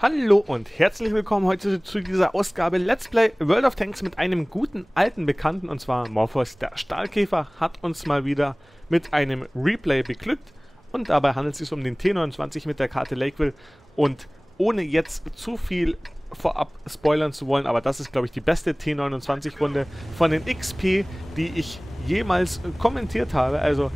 Hallo und herzlich willkommen heute zu dieser Ausgabe Let's Play World of Tanks mit einem guten alten Bekannten und zwar Morphos. Der Stahlkäfer hat uns mal wieder mit einem Replay beglückt und dabei handelt es sich um den T29 mit der Karte Lakeville und ohne jetzt zu viel vorab spoilern zu wollen, aber das ist glaube ich die beste T29 Runde von den XP, die ich jemals kommentiert habe. Also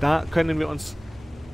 da können wir uns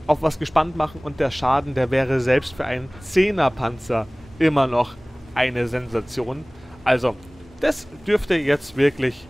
auf was gespannt machen und der Schaden, der wäre selbst für einen 10er Panzer immer noch eine Sensation. Also, das dürfte jetzt wirklich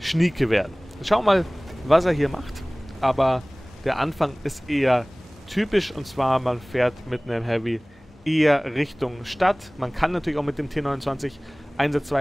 schnieke werden. Schau mal, was er hier macht. Aber der Anfang ist eher typisch und zwar man fährt mit einem Heavy eher Richtung Stadt. Man kann natürlich auch mit dem T29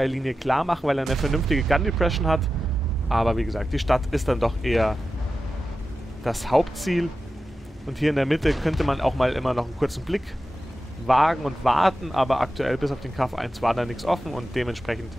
Linie klar machen, weil er eine vernünftige Gun Depression hat. Aber wie gesagt, die Stadt ist dann doch eher das Hauptziel. Und hier in der Mitte könnte man auch mal immer noch einen kurzen Blick wagen und warten, aber aktuell bis auf den KV1 war da nichts offen und dementsprechend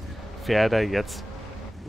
fährt er jetzt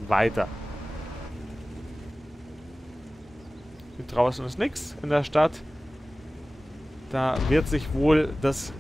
weiter. Hier draußen ist nichts in der Stadt. Da wird sich wohl das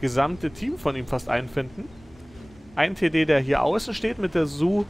gesamte Team von ihm fast einfinden. Ein TD, der hier außen steht mit der Su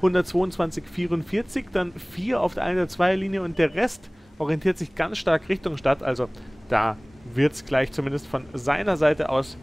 12244, dann vier auf der 1-2-Linie und der Rest orientiert sich ganz stark Richtung Stadt. Also da wird es gleich zumindest von seiner Seite aus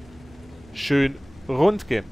schön rund gehen.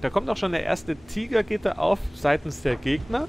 Da kommt auch schon der erste Tigergitter auf seitens der Gegner.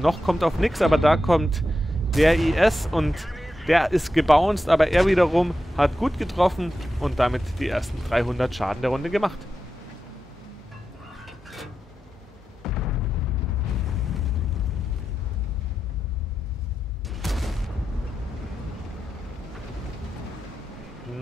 Noch kommt auf nichts, aber da kommt der IS und der ist gebounced, aber er wiederum hat gut getroffen und damit die ersten 300 Schaden der Runde gemacht.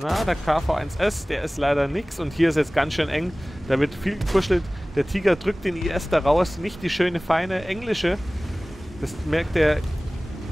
Na, der KV-1S, der ist leider nix und hier ist jetzt ganz schön eng. Da wird viel gekuschelt. Der Tiger drückt den IS da raus, nicht die schöne, feine englische. Das merkt der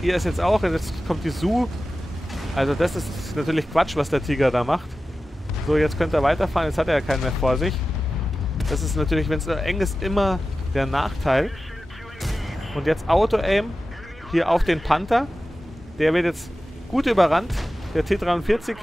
IS jetzt auch. Jetzt kommt die Su also das ist natürlich Quatsch, was der Tiger da macht. So, jetzt könnte er weiterfahren. Jetzt hat er ja keinen mehr vor sich. Das ist natürlich, wenn es eng ist, immer der Nachteil. Und jetzt Auto-Aim hier auf den Panther. Der wird jetzt gut überrannt. Der T-43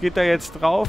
geht da jetzt drauf.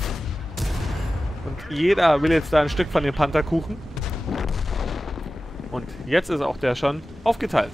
Und jeder will jetzt da ein Stück von dem Pantherkuchen. Und jetzt ist auch der schon aufgeteilt.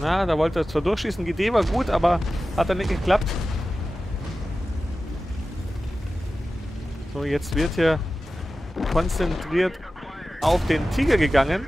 Na, da wollte er zwar durchschießen. Die Idee war gut, aber hat dann nicht geklappt. So, jetzt wird hier konzentriert auf den Tiger gegangen.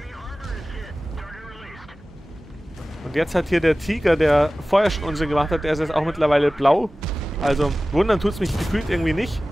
Und jetzt hat hier der Tiger, der vorher schon Unsinn gemacht hat, der ist jetzt auch mittlerweile blau. Also wundern tut es mich gefühlt irgendwie nicht.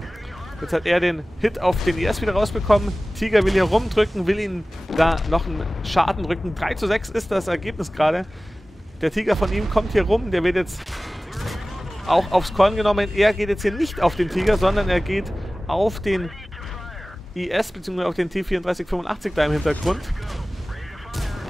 Jetzt hat er den Hit auf den IS wieder rausbekommen. Tiger will hier rumdrücken, will ihn da noch einen Schaden drücken. 3 zu 6 ist das Ergebnis gerade. Der Tiger von ihm kommt hier rum. Der wird jetzt auch aufs Korn genommen. Er geht jetzt hier nicht auf den Tiger, sondern er geht auf den IS bzw. auf den T3485 da im Hintergrund.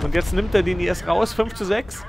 Und jetzt nimmt er den IS raus. 5 zu 6.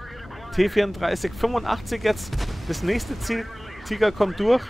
T3485 jetzt das nächste Ziel. Tiger kommt durch.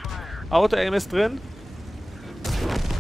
Auto-Aim ist drin.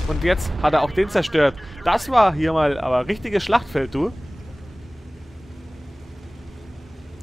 Und jetzt hat er auch den zerstört. Das war hier mal aber richtiges Schlachtfeld, du.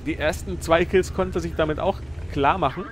Die ersten zwei Kills konnte sich damit auch klar machen.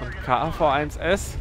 Und KV1S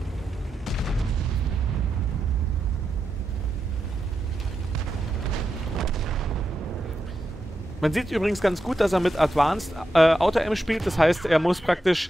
Man sieht übrigens ganz gut, dass er mit Advanced äh, Auto-M spielt. Das heißt, er muss praktisch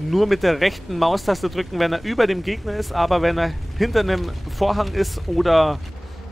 nur mit der rechten Maustaste drücken, wenn er über dem Gegner ist. Aber wenn er hinter einem Vorhang ist oder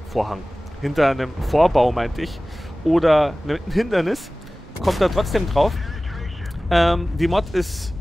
Vorhang, hinter einem Vorbau, meinte ich, oder einem Hindernis, kommt er trotzdem drauf. Ähm, die Mod ist,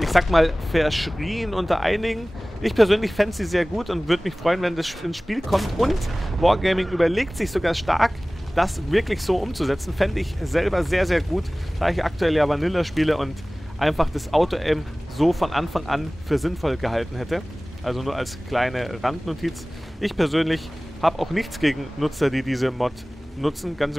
ich sag mal, verschrien unter einigen. Ich persönlich fände sie sehr gut und würde mich freuen, wenn das ins Spiel kommt. Und Wargaming überlegt sich sogar stark, das wirklich so umzusetzen. Fände ich selber sehr, sehr gut, da ich aktuell ja Vanilla spiele und einfach das Auto-Aim so von Anfang an für sinnvoll gehalten hätte. Also nur als kleine Randnotiz. Ich persönlich habe auch nichts gegen Nutzer, die diese Mod nutzen. Ganz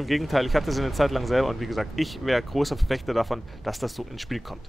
im Gegenteil, ich hatte sie eine Zeit lang selber und wie gesagt, ich wäre großer Verfechter davon, dass das so ins Spiel kommt.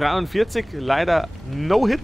T43, leider No-Hit.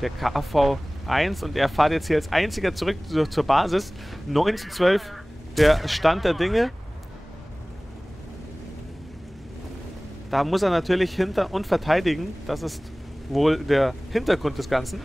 Der KV1 und er fährt jetzt hier als einziger zurück zur Basis. 9 zu 12 der Stand der Dinge. Da muss er natürlich hinter und verteidigen. Das ist wohl der Hintergrund des Ganzen.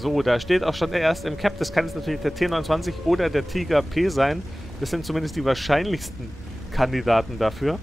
So, da steht auch schon erst im Cap. Das kann jetzt natürlich der T29 oder der Tiger P sein. Das sind zumindest die wahrscheinlichsten Kandidaten dafür.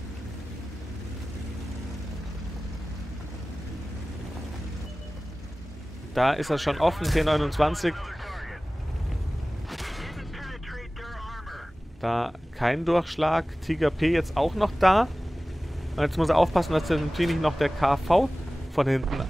Da ist er schon offen, T29. Da kein Durchschlag. Tiger P jetzt auch noch da. Und jetzt muss er aufpassen, dass natürlich noch der KV von hinten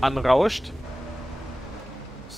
anrauscht.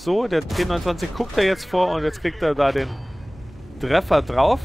So, der T29 guckt er jetzt vor und jetzt kriegt er da den Treffer drauf.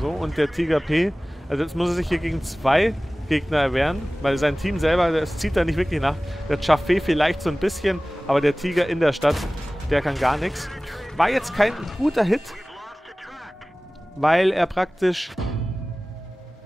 So, und der Tiger P, also jetzt muss er sich hier gegen zwei Gegner erwehren, weil sein Team selber, das zieht da nicht wirklich nach. Der Chaffee vielleicht so ein bisschen, aber der Tiger in der Stadt, der kann gar nichts. War jetzt kein guter Hit, weil er praktisch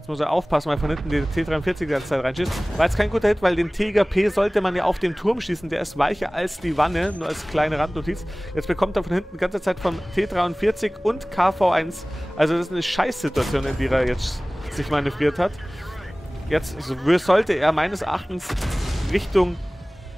Jetzt muss er aufpassen, weil von hinten der T-43 die ganze Zeit reinschießt. War jetzt kein guter Hit, weil den Tiger P sollte man ja auf dem Turm schießen. Der ist weicher als die Wanne, nur als kleine Randnotiz. Jetzt bekommt er von hinten die ganze Zeit vom T-43 und KV-1. Also das ist eine Scheißsituation, in die er jetzt sich manövriert hat. Jetzt sollte er meines Erachtens Richtung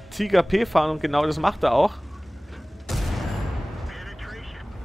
Tiger P fahren und genau das macht er auch.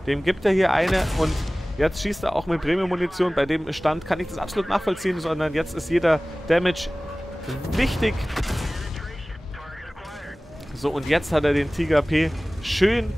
Dem gibt er hier eine und Jetzt schießt er auch mit Premium-Munition. Bei dem Stand kann ich das absolut nachvollziehen, sondern jetzt ist jeder Damage wichtig. So, und jetzt hat er den Tiger P schön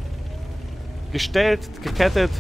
gestellt, gekettet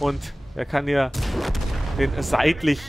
und er kann hier den seitlich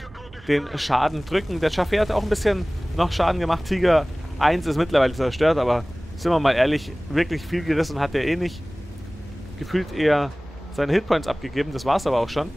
den Schaden drücken. Der Chaffee hat auch ein bisschen noch Schaden gemacht. Tiger 1 ist mittlerweile zerstört, aber sind wir mal ehrlich, wirklich viel gerissen hat er eh nicht. Gefühlt eher seine Hitpoints abgegeben, das war es aber auch schon.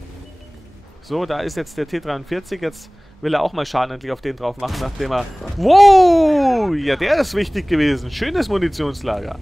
So, da ist jetzt der T-43. Jetzt will er auch mal Schaden endlich auf den drauf machen, nachdem er... Wow! Ja, der ist wichtig gewesen. Schönes Munitionslager.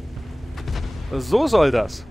So soll das.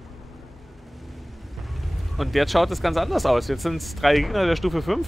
Und jetzt schaut es ganz anders aus. Jetzt sind es drei Gegner der Stufe 5.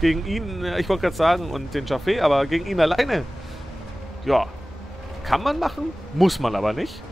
Gegen ihn, ich wollte gerade sagen, und den Chaffee, aber gegen ihn alleine. Ja, kann man machen, muss man aber nicht.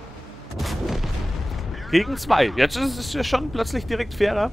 Gegen zwei. Jetzt ist es ja schon plötzlich direkt fairer.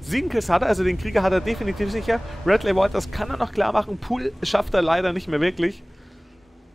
Sieben Kills hat er, also den Krieger hat er definitiv sicher. Redley Walters kann er noch klar machen. Pool schafft er leider nicht mehr wirklich.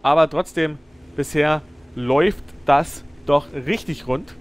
Aber trotzdem, bisher läuft das doch richtig rund.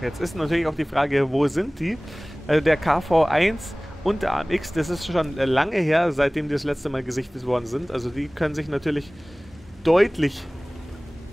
Jetzt ist natürlich auch die Frage, wo sind die? Also der KV1 und der AMX, das ist schon lange her, seitdem die das letzte Mal gesichtet worden sind. Also die können sich natürlich deutlich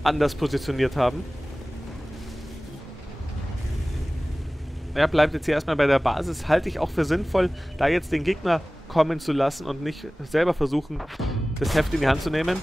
anders positioniert haben. Er bleibt jetzt hier erstmal bei der Basis. Halte ich auch für sinnvoll, da jetzt den Gegner kommen zu lassen und nicht selber versuchen, das Heft in die Hand zu nehmen.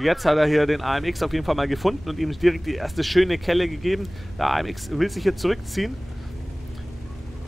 Jetzt hat er hier den AMX auf jeden Fall mal gefunden und ihm direkt die erste schöne Kelle gegeben. Der AMX will sich hier zurückziehen.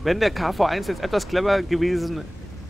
Wenn der KV1 jetzt etwas clever gewesen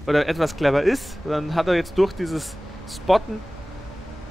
oder etwas clever ist, dann hat er jetzt durch dieses Spotten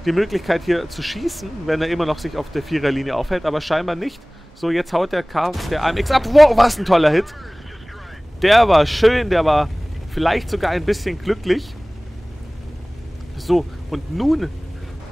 die Möglichkeit hier zu schießen, wenn er immer noch sich auf der Viererlinie aufhält, aber scheinbar nicht. So, jetzt haut der, K der AMX ab. Wow, was ein toller Hit. Der war schön, der war vielleicht sogar ein bisschen glücklich. So, und nun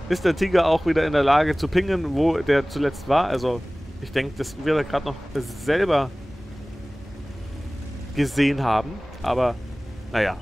ist der Tiger auch wieder in der Lage zu pingen, wo der zuletzt war. Also ich denke, das wird er gerade noch selber gesehen haben. Aber naja,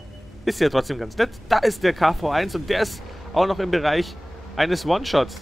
ist ja trotzdem ganz nett. Da ist der KV1 und der ist auch noch im Bereich eines One-Shots.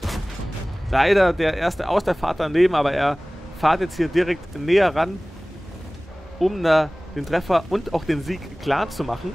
Leider der erste aus der Fahrt daneben, aber er fahrt jetzt hier direkt näher ran, um da den Treffer und auch den Sieg klar zu machen.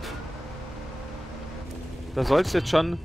Da soll es jetzt schon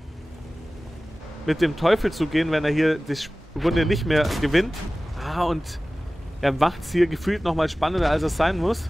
mit dem Teufel zugehen, wenn er hier die Runde nicht mehr gewinnt. Ah, und er macht es hier gefühlt nochmal spannender, als es sein muss.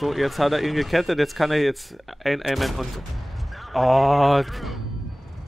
So, jetzt hat er ihn gekettet. Jetzt kann er jetzt einaimen und... Oh,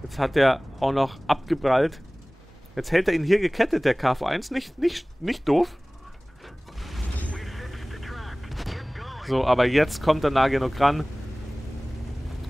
jetzt hat er auch noch abgeprallt. Jetzt hält er ihn hier gekettet, der KV1. Nicht, nicht, nicht doof. So, aber jetzt kommt er nah genug ran.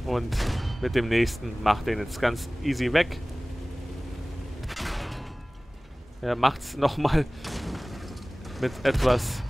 Und mit dem nächsten macht er ihn jetzt ganz easy weg. Er macht es nochmal mit etwas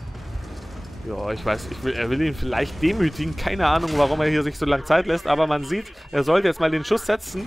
ja, ich weiß, ich will, er will ihn vielleicht demütigen. Keine Ahnung, warum er hier sich so lange Zeit lässt. Aber man sieht, er sollte jetzt mal den Schuss setzen.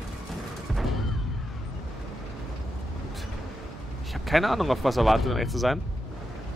Ich habe keine Ahnung, auf was er wartet, um echt zu sein.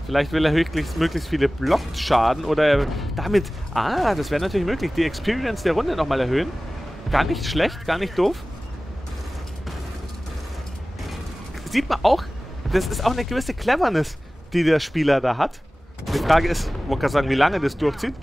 Vielleicht will er möglichst, möglichst viele Blockschaden oder er damit... Ah, das wäre natürlich möglich. Die Experience der Runde nochmal erhöhen. Gar nicht schlecht, gar nicht doof. Sieht man auch, das ist auch eine gewisse Cleverness, die der Spieler da hat. Die Frage ist, wollte gerade sagen, wie lange das durchzieht.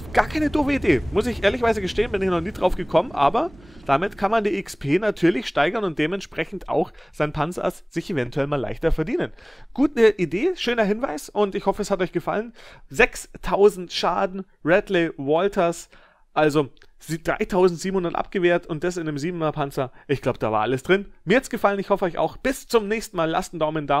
Gar keine doofe Idee. Muss ich ehrlichweise gestehen, bin ich noch nie drauf gekommen, aber damit kann man die XP natürlich steigern und dementsprechend auch sein Panzers sich eventuell mal leichter verdienen. Gute Idee, schöner Hinweis und ich hoffe, es hat euch gefallen. 6000 Schaden, Radley Walters, also 3700 abgewehrt und das in einem 7er Panzer. Ich glaube, da war alles drin. Mir hat's gefallen, ich hoffe euch auch. Bis zum nächsten Mal. Lasst einen Daumen da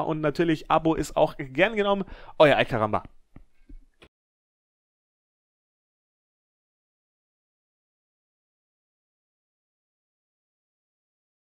und natürlich Abo ist auch gern genommen. Euer Alkaramba.